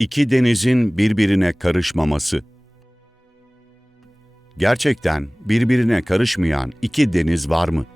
İki denizin birbirine karışmaması. Gerçekten birbirine karışmayan iki deniz var mı?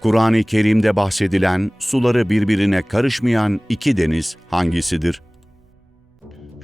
Kur'an-ı Kerim'de bahsedilen suları birbirine karışmayan iki deniz hangisidir?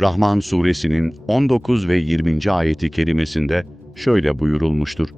Rahman suresinin 19 ve 20. ayeti kerimesinde şöyle buyurulmuştur.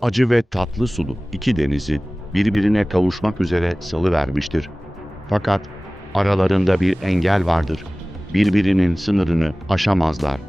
Acı ve tatlı sulu iki denizi birbirine kavuşmak üzere salıvermiştir. Fakat aralarında bir engel vardır. Birbirinin sınırını aşamazlar.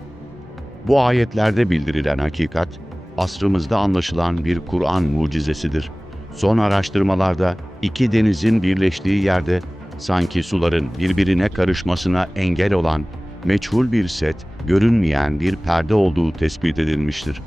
Bu ayetlerde bildirilen hakikat, asrımızda anlaşılan bir Kur'an mucizesidir. Son araştırmalarda iki denizin birleştiği yerde sanki suların birbirine karışmasına engel olan meçhul bir set, görünmeyen bir perde olduğu tespit edilmiştir.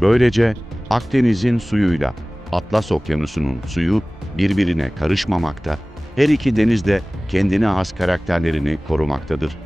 Böylece Akdeniz'in suyuyla Atlas Okyanusu'nun suyu birbirine karışmamakta, her iki deniz de kendine has karakterlerini korumaktadır.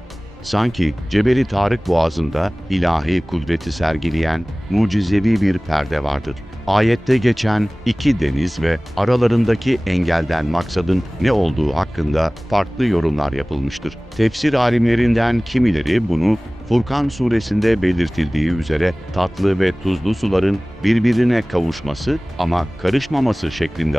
Sanki Cebeli Tarık Boğazı'nda ilahi kudreti sergileyen mucizevi bir perde vardır. Ayette geçen iki deniz ve aralarındaki engelden maksadın ne olduğu hakkında farklı yorumlar yapılmıştır. Tefsir alimlerinden kimileri bunu Furkan suresinde belirtildiği üzere tatlı ve tuzlu suların birbirine kavuşması ama karışmaması şeklinde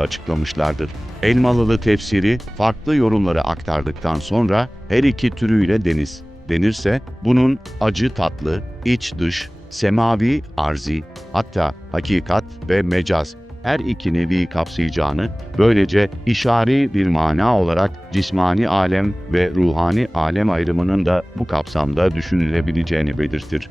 açıklamışlardır. Elmalılı tefsiri farklı yorumları aktardıktan sonra her iki türüyle deniz denirse bunun acı tatlı, iç dış, semavi arzi, hatta hakikat ve mecaz her iki nevi kapsayacağını, böylece işari bir mana olarak cismani alem ve ruhani alem ayrımının da bu kapsamda düşünülebileceğini belirtir.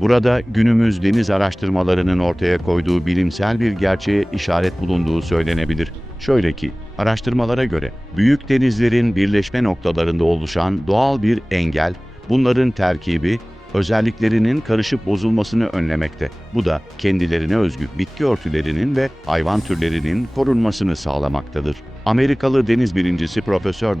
Burada günümüz deniz araştırmalarının ortaya koyduğu bilimsel bir gerçeğe işaret bulunduğu söylenebilir. Şöyle ki, araştırmalara göre büyük denizlerin birleşme noktalarında oluşan doğal bir engel, bunların terkibi özelliklerinin karışıp bozulmasını önlemekte. Bu da kendilerine özgü bitki örtülerinin ve hayvan türlerinin korunmasını sağlamaktadır. Amerikalı deniz bilimcisi Profesör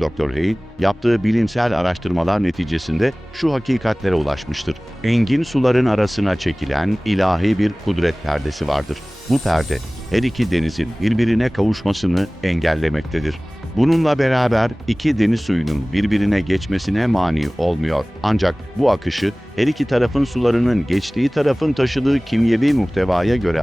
Dr. Hay, yaptığı bilimsel araştırmalar neticesinde şu hakikatlere ulaşmıştır. Engin suların arasına çekilen ilahi bir kudret perdesi vardır. Bu perde her iki denizin birbirine kavuşmasını engellemektedir. Bununla beraber iki deniz suyunun birbirine geçmesine mani olmuyor. Ancak bu akışı her iki tarafın sularının geçtiği tarafın taşıdığı kimyevi muhtevaya göre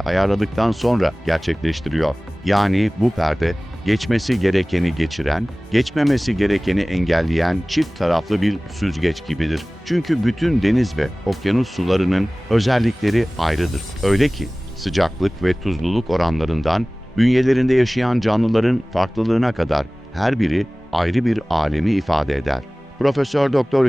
ayarladıktan sonra gerçekleştiriyor. Yani bu perde geçmesi gerekeni geçiren, geçmemesi gerekeni engelleyen çift taraflı bir süzgeç gibidir. Çünkü bütün deniz ve okyanus sularının özellikleri ayrıdır. Öyle ki sıcaklık ve tuzluluk oranlarından bünyelerinde yaşayan canlıların farklılığına kadar her biri ayrı bir alemi ifade eder. Profesör Doktor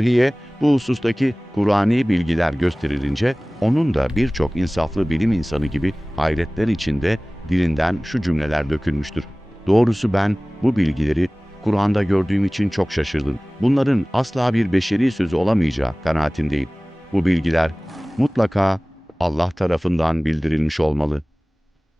Hiye bu husustaki Kur'ani bilgiler gösterilince onun da birçok insaflı bilim insanı gibi hayretler içinde dilinden şu cümleler dökülmüştür. Doğrusu ben bu bilgileri Kur'an'da gördüğüm için çok şaşırdım. Bunların asla bir beşeri sözü olamayacağı kanaatindeyim. Bu bilgiler mutlaka Allah tarafından bildirilmiş olmalı.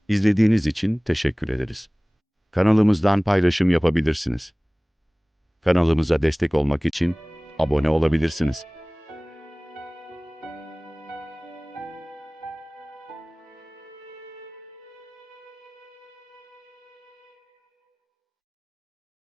İzlediğiniz için teşekkür ederiz. Kanalımızdan paylaşım yapabilirsiniz. Kanalımıza destek olmak için abone olabilirsiniz.